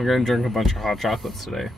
We're gonna drink a bunch of hot chocolates today.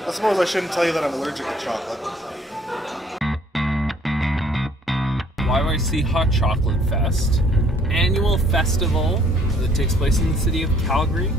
I suppose I shouldn't tell you that I'm allergic to chocolate. YYC Hot Chocolate Fest, annual festival that takes place in the city of Calgary,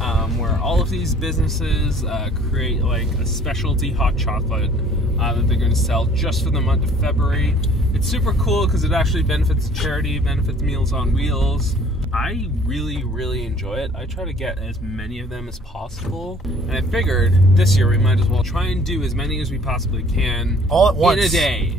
um, where all of these businesses uh, create like a specialty hot chocolate uh, that they're going to sell just for the month of February. It's super cool because it actually benefits charity, benefits Meals on Wheels. I really, really enjoy it. I try to get as many of them as possible. And I figured this year we might as well try and do as many as we possibly can All at once. in a day.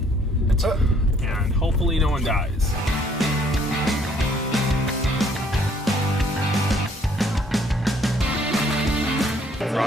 Uh, And hopefully no one dies.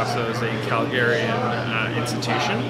Rosso is a Calgarian uh, institution.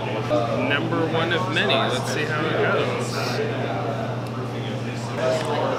Number one of many. Let's see how it goes.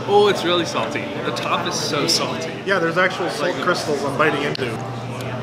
Oh, it's really salty. The top is so salty. yeah, there's actual salt crystals I'm biting into.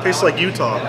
Tastes like Utah.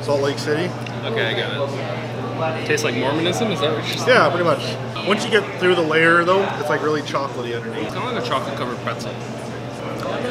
Salt Lake City. Okay, I got it. Tastes like Mormonism? Is that what you're saying? Yeah, pretty much. Once you get through the layer, though, it's like really chocolatey underneath. It's kind of like a chocolate covered pretzel.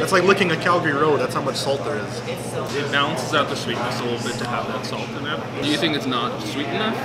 It's like licking a Calgary road. That's how much salt there is. It balances out the sweetness a little bit to have that salt in it. Do you think it's not sweet enough?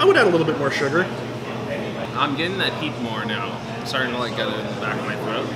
I would add a little bit more sugar. I'm getting that heat more now. I'm starting to like get it in the back of my throat.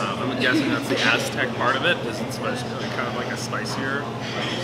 Um, I'm guessing that's the Aztec part of it. Is it's supposed to be kind of like a spicier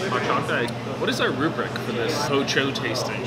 hot chocolate? What is our rubric for this Hocho tasting?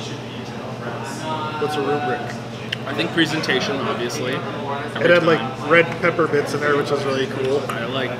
What's a rubric? I think presentation, obviously. It had like red pepper bits in there, which was really cool. I like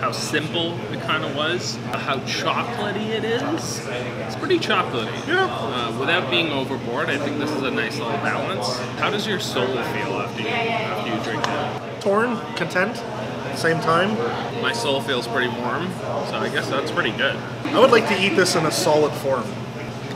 how simple it kind of was, how chocolatey it is. It's pretty chocolatey. Yeah. Uh, without being overboard, I think this is a nice little balance. How does your soul feel after you after you drink it? Torn, content, at the same time. My soul feels pretty warm, so I guess that's pretty good. I would like to eat this in a solid form.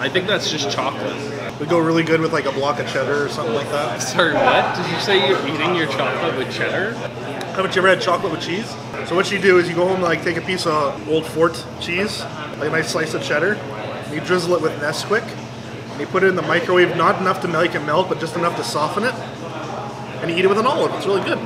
I think that's just chocolate. Would go really good with like a block of cheddar or something like that. Sorry, what? Did you say you're eating your chocolate with cheddar? Haven't you ever had chocolate with cheese? So what you do is you go home like take a piece of Old Fort cheese, like a nice slice of cheddar, and you drizzle it with Nesquik, and you put it in the microwave, not enough to make it melt, but just enough to soften it, and you eat it with an olive. It's really good.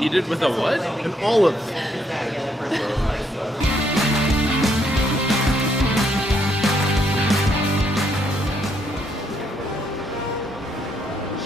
Eat it with a what? An olive.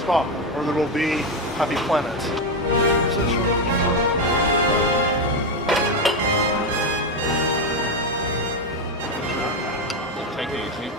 Stop, or there will be happy planet. Take it easy.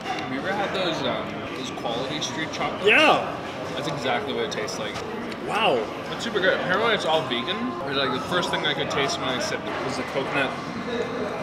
Have you ever had those um, those quality street chocolates? Yeah. That's exactly what it tastes like. Wow. It's super good. Apparently, it's all vegan. It was like the first thing I could taste when I sipped it was the coconut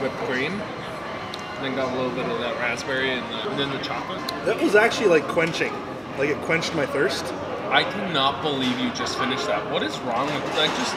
whipped cream. And then got a little bit of that raspberry and, the, and then the chocolate. That was actually like quenching. Like it quenched my thirst. I cannot believe you just finished that. What is wrong with like just?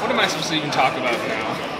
What am I supposed to even talk about now?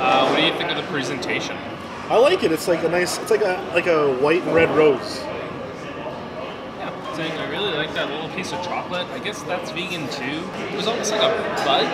Uh, what do you think of the presentation? I like it. It's like a nice. It's like a like a white and red rose. Yeah, saying I really like that little piece of chocolate. I guess that's vegan too. It was almost like a fudge.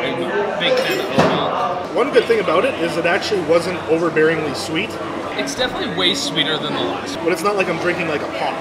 I'm a big fan of oat milk. One good thing about it is it actually wasn't overbearingly sweet, It's definitely way sweeter than the last one. but it's not like I'm drinking like a pop.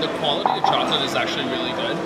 The quality of chocolate is actually really good.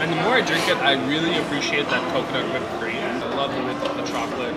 And the more I drink it, I really appreciate that coconut whipped cream. I love the way that the chocolate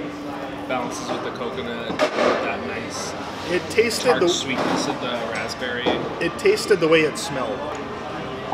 balances with the coconut, that nice It tasted tart the sweetness of the raspberry. it tasted the way it smelled.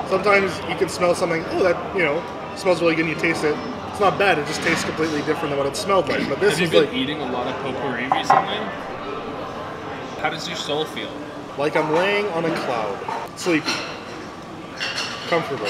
Sometimes you can smell something. Oh, that you know smells really good. and You taste it. It's not bad. It just tastes completely different than what it smelled like. But this Have you is been like eating a lot of potpourri recently? How does your soul feel? like I'm laying on a cloud, sleepy, comfortable.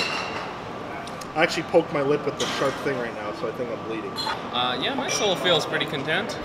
I actually poked my lip with the sharp thing right now, so I think I'm bleeding. Uh, yeah, my soul feels pretty content.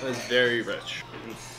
That is very rich.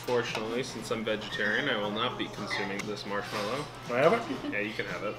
Unfortunately, since I'm vegetarian, I will not be consuming this marshmallow. Can I have it. Yeah, you can have it.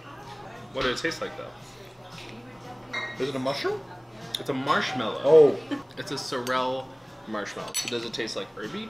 What does it taste like, though? Is it a mushroom? It's a marshmallow. Oh, It's a sorrel marshmallow. So does it taste like herby?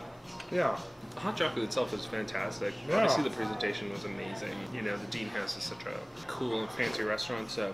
Yeah. The hot chocolate itself is fantastic. Yeah. Obviously, the presentation was amazing. You know, the Deane House is such a cool and fancy restaurant, so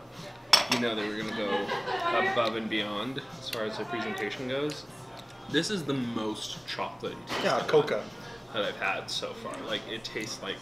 you know they were going to go above and beyond as far as the presentation goes. This is the most chocolate Yeah, Coca. that I've had so far. Like, it tastes like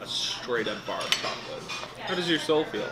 a straight up bar of chocolate. How does your soul feel?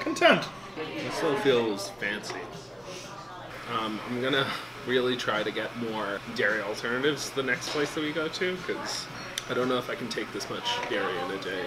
Content. My soul feels fancy. Um, I'm gonna really try to get more dairy alternatives the next place that we go to because I don't know if I can take this much dairy in a day.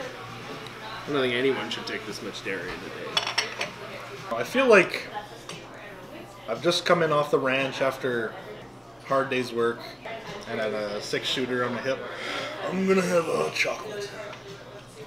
I don't think anyone should take this much dairy in a day. I feel like I've just come in off the ranch after hard day's work and had a six shooter on my hip. I'm gonna have a chocolate.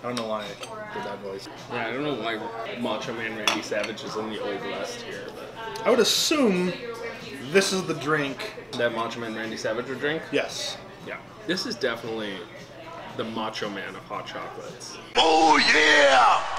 I don't know why I did that voice. Yeah, I don't know why Macho Man Randy Savage is in the Old West here, but I would assume this is the drink. that Macho Man Randy Savage would drink. Yes. Yeah, this is definitely the Macho Man of hot chocolates. Oh yeah!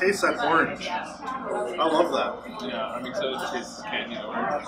Taste that orange. I love that. Yeah, I'm excited to taste this candy orange.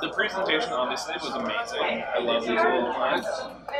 The presentation obviously was amazing. I love these little mugs.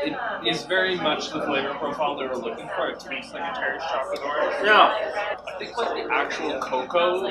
It is very much the flavor profile they were looking for. It tastes like a Terry's chocolate orange. Yeah. I think like the actual cocoa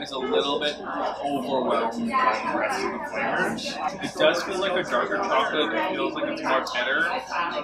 is a little bit overwhelmed by the rest of the flavors. It does feel like a darker chocolate. It feels like it's more bitter,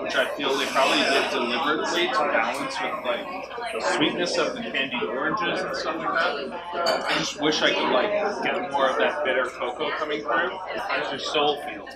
which I feel they probably did deliberately to balance with like the sweetness of the candied oranges and stuff like that. I just wish I could like get more of that bitter cocoa coming through. How does your soul feel?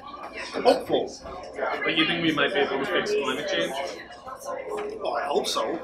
Hopeful. But you think we might be able to fix climate change? Oh, I hope so.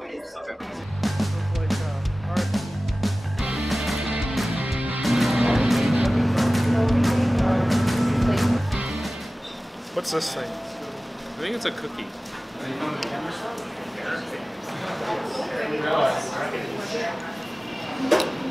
What's this thing? I think it's a cookie.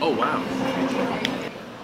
Oh wow.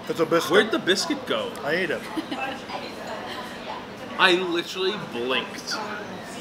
It's a biscuit. Where'd the biscuit go? I ate it. I literally blinked.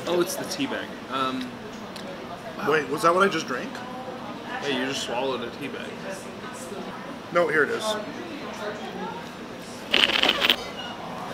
Oh, it's the tea bag. Um, Wait, was that what I just drank? hey, you just swallowed a tea bag. No, here it is.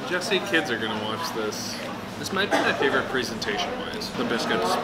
Jesse, kids are gonna watch this. This might be my favorite presentation wise. The biscuit's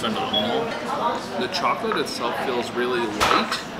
phenomenal. The chocolate itself feels really light.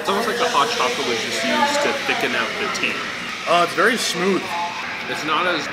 It's almost like the hot chocolate was just used to thicken out the tea. Uh, it's very smooth. It's not as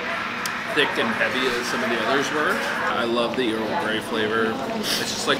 thick and heavy as some of the others were. I love the Earl Grey flavor. It's just like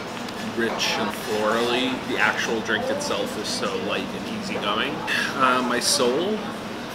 rich and florally. The actual drink itself is so light and easygoing. Uh, my soul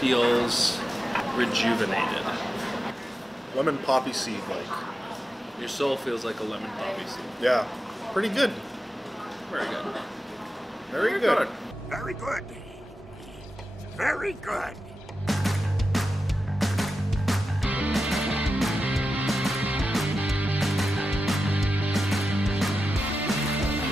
feels rejuvenated. Lemon poppy seed, like. Your soul feels like a lemon poppy seed. Yeah. Pretty good. Very good. Very good. Very good. Very good.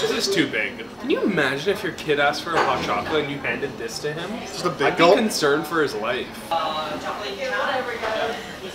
This is too big. Can you imagine if your kid asked for a hot chocolate and you handed this to him? Just a big I'd be concerned for his life. Uh,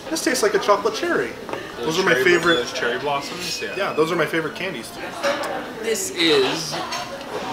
this tastes like a chocolate cherry. Those are my favorite. Those cherry blossoms. Yeah. Yeah, those are my favorite candies too. This is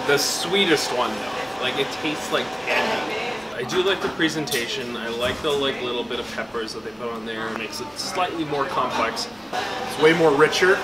the sweetest one though. Like it tastes like candy. I do like the presentation. I like the like little bit of peppers that they put on there. It makes it slightly more complex. It's way more richer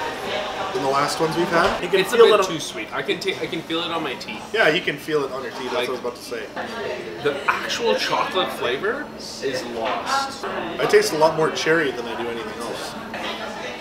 than the last ones we've had. You can It's a bit it. too sweet. I can take. I can feel it on my teeth. yeah, you can feel it on your teeth. That's Like- what I was about to say. The actual chocolate flavor is lost. I taste a lot more cherry than I do anything else.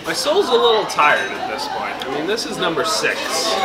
My soul's a little tired at this point. I mean, this is number six.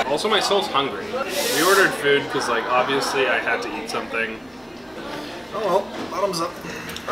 Also, my soul's hungry. We ordered food because, like, obviously I had to eat something. Oh well, bottoms up.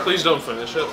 Please don't finish it.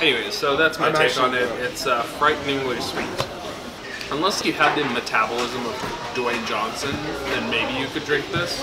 Anyways, so that's my I'm take on it. gonna- It's uh, frighteningly sweet. Unless you have the metabolism of Dwayne Johnson, then maybe you could drink this.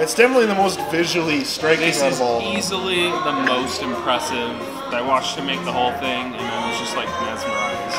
It's definitely the most visually striking This out is of all. easily the most impressive. I watched him make the whole thing, and I was just like mesmerized.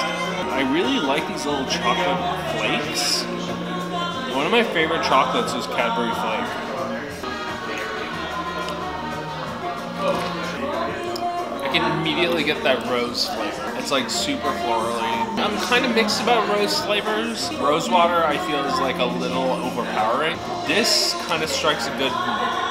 I really like these little chocolate flakes. One of my favorite chocolates is Cadbury Flake. I can immediately get that rose flavor. It's like super florally. I'm kind of mixed about rose flavors. Rosewater I feel is like a little overpowering. This kind of strikes a good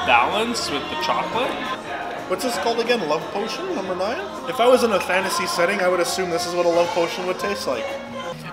balance with the chocolate. What's this called again? Love potion number nine. If I was in a fantasy setting, I would assume this is what a love potion would taste like.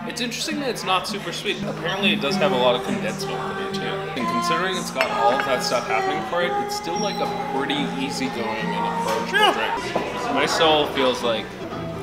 It's interesting that it's not super sweet. Apparently, it does have a lot of condensed milk in it too. And considering it's got all of that stuff happening for it, it's still like a pretty easygoing and approachable Yeah. drink. My soul feels like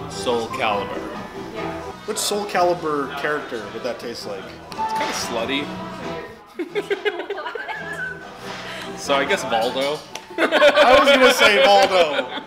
Soul Calibur. Which Soul Calibur character would that taste like? It's kind of slutty. so I guess Voldo. I was gonna say Baldo.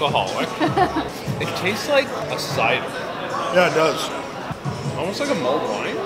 Alcoholic. it tastes like a cider, Yeah, it does. almost like a mulled wine.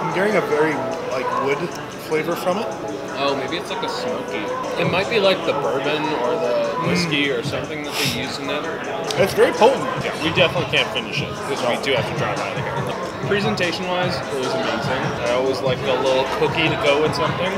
I'm getting a very like wood flavor from it. Oh, maybe it's like a smoky. It might be like the bourbon or the whiskey mm. or something that they use in it. It's very potent. Yeah, we definitely can't finish it because we do have to drive out of here. Presentation wise, it was amazing. I always like a little cookie to go with something.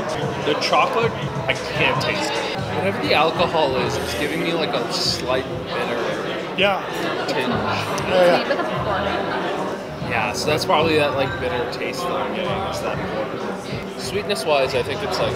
The chocolate, I can't taste it. Whatever the alcohol is, it's giving me like a slight bitter Yeah. tinge. Yeah, yeah. Made with a porter. Yeah, so that's probably that like bitter taste that I'm getting. Is that porter. Sweetness wise, I think it's like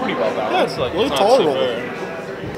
pretty well balanced. Yeah, it's like really it's not tolerable. super-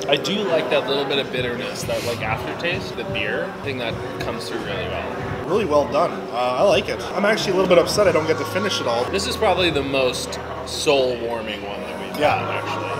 I do like that little bit of bitterness, that like aftertaste, the beer. thing that comes through really well. Really well done. Uh, I like it. I'm actually a little bit upset I don't get to finish it all. This is probably the most soul warming one that we've Yeah. had actually.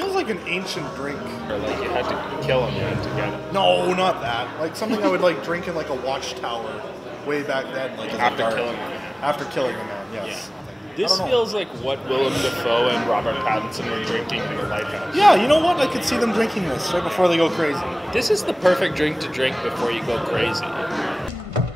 It feels like an ancient drink. Or like you had to kill him to get it. No, not that. Like something I would like drink in like a watchtower way back then. Like After guard. killing him. After killing a man, yes. This I don't know. feels like what Willem Dafoe and Robert Pattinson were drinking in the lighthouse. Yeah, you know what? I could see them drinking this right before they go crazy. This is the perfect drink to drink before you go crazy.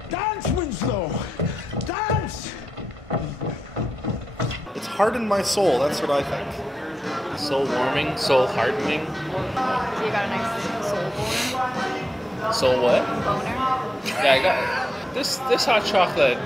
Dance, Winslow! Dance! It's hardened my soul. That's what I think. Soul warming, soul hardening, So you got a nice soul boner. soul what? boner. Yeah, I got this. This hot chocolate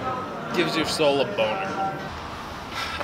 gives your soul a boner.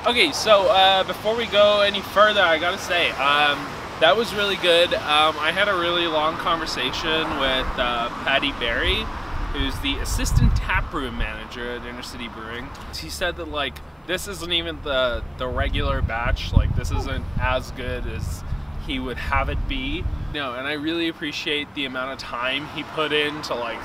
Okay, so uh, before we go any further, I gotta say um, that was really good. Um, I had a really long conversation with uh, Patty Berry, who's the assistant taproom manager at Inner City Brewing. He said that like this isn't even the the regular batch. Like this isn't as good as he would have it be. No, and I really appreciate the amount of time he put in to like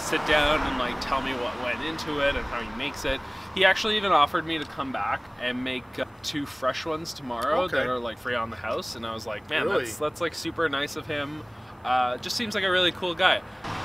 sit down and like tell me what went into it and how he makes it. He actually even offered me to come back and make uh, two fresh ones tomorrow Okay. that are like free on the house, and I was like, man, Really? that's that's like super nice of him. Uh, just seems like a really cool guy.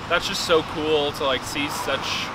That's just so cool to like see such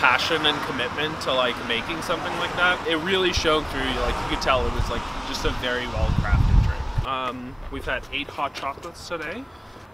passion and commitment to like making something like that. It really showed through. Like you could tell it was like just a very well crafted drink. Um, we've had eight hot chocolates today.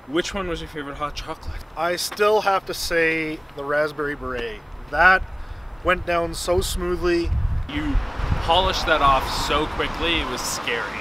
Which one was your favorite hot chocolate? I still have to say the raspberry beret. That went down so smoothly. You polished that off so quickly, it was scary.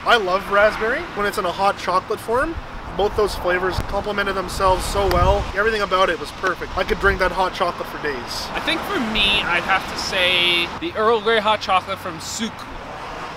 I love raspberry when it's in a hot chocolate form. Both those flavors complemented themselves so well. Everything about it was perfect. I could drink that hot chocolate for days. I think for me, I'd have to say the Earl Grey hot chocolate from Souk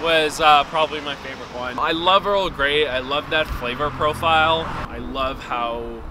was uh, probably my favorite one. I love Earl Grey. I love that flavor profile. I love how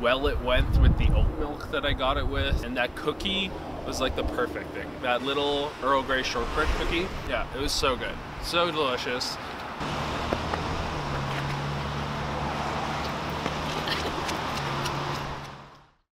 well it went with the oat milk that I got it with, and that cookie was like the perfect thing. That little Earl Grey shortbread cookie. Yeah, it was so good, so delicious.